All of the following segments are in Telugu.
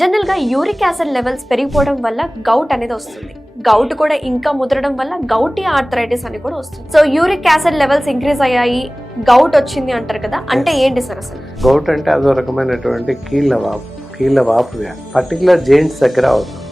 జనరల్గా యూరిక్ యాసిడ్ లెవెల్స్ పెరిగిపోవడం వల్ల గౌట్ అనేది వస్తుంది. గౌట్ కూడా ఇంకా ముదరడం వల్ల గౌటీ ఆర్థరైటిస్ అని కూడా వస్తుంది. So uric acid levels increase అయ్యాయి. గౌట్ వచ్చింది అంటారు కదా అంటే ఏంటి సార్ అసలు? గౌట్ అంటే అదో రకమైనటువంటి కీళ్ళ వాపు కీళ్ళ వాపు వ్యాధి. పర్టికులర్ జెయింట్స్ దగ్గర అవుతుంది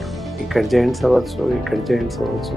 ఇక్కడ జెయింట్స్ అవ్వచ్చు ఇక్కడ జెయింట్స్ అవ్వచ్చు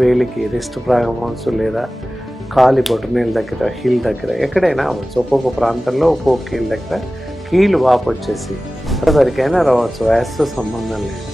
వేలికి రిస్ట్ ప్రాగం అవ్వచ్చు లేదా కాలి బొటనేల దగ్గర హీల్ దగ్గర ఎక్కడైనా అవ్వచ్చు. ఒక్కొక్క ప్రాంతంలో ఒక్కొక్క కీళ్ళ దగ్గర కీళ్ళు వాపు వచ్చేసి ఎవరికైనా రావచ్చు వయస్సు సంబంధం లేదు.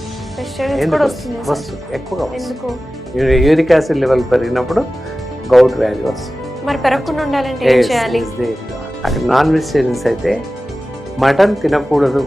వస్తుంది ఎక్కువగా వస్తుంది. యూరిక్ యాసిడ్ లెవెల్ పెరిగినప్పుడు గౌట్ వ్యాధి వస్తుంది. మరి పెరగకుండా ఉండాలంటే ఏం Yes, చేయాలి? is there. అక్కడ నాన్ వెజిటేరియన్స్ అయితే మటన్ తినకూడదు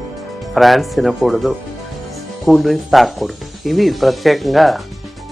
ఫ్రాన్స్ తినకూడదు కూల్ డ్రింక్స్ తాగకూడదు. ఇవి ప్రత్యేకంగా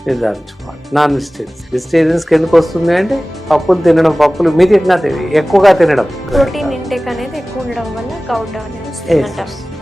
నిర్ధారించుకోవాలి నాన్ వెజిటేరియన్స్ వెజిటేరియన్స్కి ఎందుకు వస్తుంది అంటే పప్పులు తినడం పప్పులు తిన- ఎక్కువగా తినడం. ప్రోటీన్ ఇంటేక్ అనేది ఎక్కువ ఉండడం వల్ల గౌట్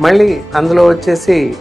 మళ్ళీ అందులో వచ్చేసి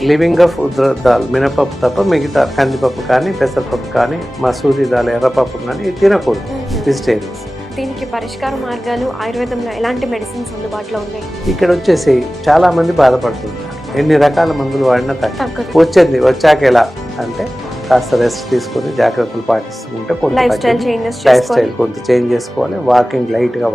లివింగ్ ఆఫ్ దాల్ మినపప్పు తప్ప మిగతా కందిపప్పు కానీ పెసరపప్పు కానీ మసూరి దాల్ ఎర్రపప్పు కానీ తినకూడదు. వెజిటేరియన్స్ దీనికి పరిష్కార మార్గాలు ఆయుర్వేదంలో ఎలాంటి మెడిసిన్స్ అందుబాటులో ఉన్నాయి? ఇక్కడ వచ్చేసి చాలా మంది బాధపడుతుంటారు. ఎన్ని రకాల మందులు వాడినా తగ్గ తగ్గదు. వచ్చింది వచ్చాక ఎలా అంటే కాస్త రెస్ట్ తీసుకొని జాగ్రత్తలు పాటిస్తుంటే కొంత లైఫ్ స్టైల్ కొంత చేంజ్ చేసుకోవాలి. వాకింగ్ లైట్గా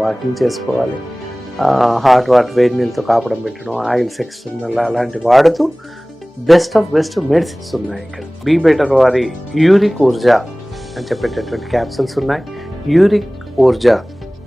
వాకింగ్ చేసుకోవాలి. హాట్ వాటర్ వేడి నీళ్ళతో కాపడం పెట్టడం ఆయిల్ సెక్షన్ అలాంటివి వాడుతూ బెస్ట్ ఆఫ్ బెస్ట్ మెడిసిన్స్ ఉన్నాయి ఇక్కడ. బీ బెటర్ వారి యూరిక్ ఊర్జా అని చెప్పేటటువంటి క్యాప్సిల్స్ ఉన్నాయి. యూరిక్ ఊర్జా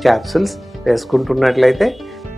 క్యాప్సిల్స్ వేసుకుంటున్నట్లయితే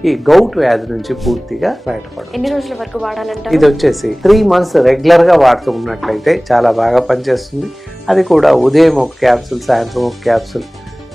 ఈ గౌట్ వ్యాధి నుంచి పూర్తిగా బయటపడదు ఎన్ని రోజుల వరకు వాడాలంటారు? ఇది వచ్చేసి త్రీ మంత్స్ రెగ్యులర్గా వాడుతూ ఉన్నట్లయితే చాలా బాగా పనిచేస్తుంది. అది కూడా ఉదయం ఒక క్యాప్సూల్ సాయంత్రం ఒక క్యాప్సూల్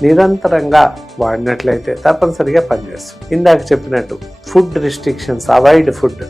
నిరంతరంగా వాడినట్లయితే తప్పనిసరిగా పనిచేస్తుంది. ఇందాక చెప్పినట్టు ఫుడ్ రిస్ట్రిక్షన్స్ అవాయిడ్ ఫుడ్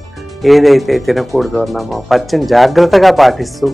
ఏదైతే తినకూడదు అన్నామో పచ్చని జాగ్రత్తగా పాటిస్తూ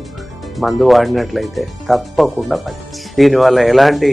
మందు వాడినట్లయితే తప్పకుండా పనిచేస్తుంది. దీనివల్ల ఎలాంటి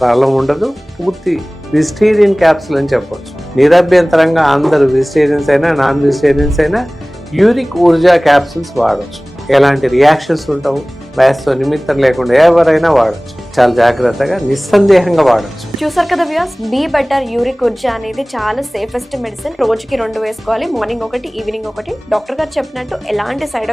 ప్రాబ్లం ఉండదు. పూర్తి వెజిటేరియన్ క్యాప్సుల్ అని చెప్పొచ్చు. నిరభ్యంతరంగా అందరూ వెజిటేరియన్స్ అయినా నాన్ వెజిటేరియన్స్ అయినా యూరిక్ ఊర్జా క్యాప్సుల్స్ వాడచ్చు. ఎలాంటి రియాక్షన్స్ ఉండవు వయస్సు నిమిత్తం లేకుండా ఎవరైనా వాడచ్చు. చాలా జాగ్రత్తగా నిస్సందేహంగా వాడచ్చు. చూసారు కదా views B better uric Urja అనేది చాలా సేఫెస్ట్ మెడిసిన్ రోజుకి రెండు వేసుకోవాలి. మార్నింగ్ ఒకటి ఈవినింగ్ ఒకటి. డాక్టర్ గారు చెప్పినట్టు ఎలాంటి సైడ్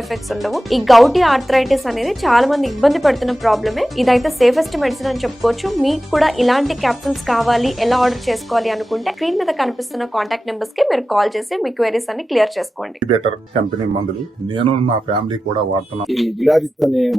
ఎఫెక్ట్స్ ఉండవు. ఈ గౌటీ ఆర్థరైటిస్ అనేది చాలా మంది ఇబ్బంది పడుతున్న ప్రాబ్లమే ఇదైతే సేఫెస్ట్ మెడిసిన్ అని చెప్పుకోవచ్చు. మీకు కూడా ఇలాంటి క్యాప్సూల్స్ కావాలి ఎలా ఆర్డర్ చేసుకోవాలి అనుకుంటే స్క్రీన్ మీద కనిపిస్తున్న కాంటాక్ట్ నెంబర్స్కి మీరు కాల్ చేసి మీ క్వైరీస్ అన్ని క్లియర్ చేసుకోండి. బెటర్ కంపెనీ మందులు. నేను మా ఫ్యామిలీ కూడా వాడుతున్నాం. ఈ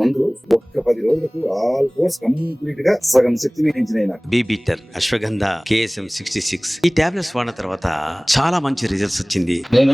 మందు ఒక్క పది రోజులకు ఆల్మోస్ట్ కంప్లీట్గా సగం శక్తిని B better Ashwagandha KSM sixty six. ఈ టాబ్లెట్స్ వాడిన తర్వాత చాలా మంచి రిజల్ట్స్ వచ్చింది. నేను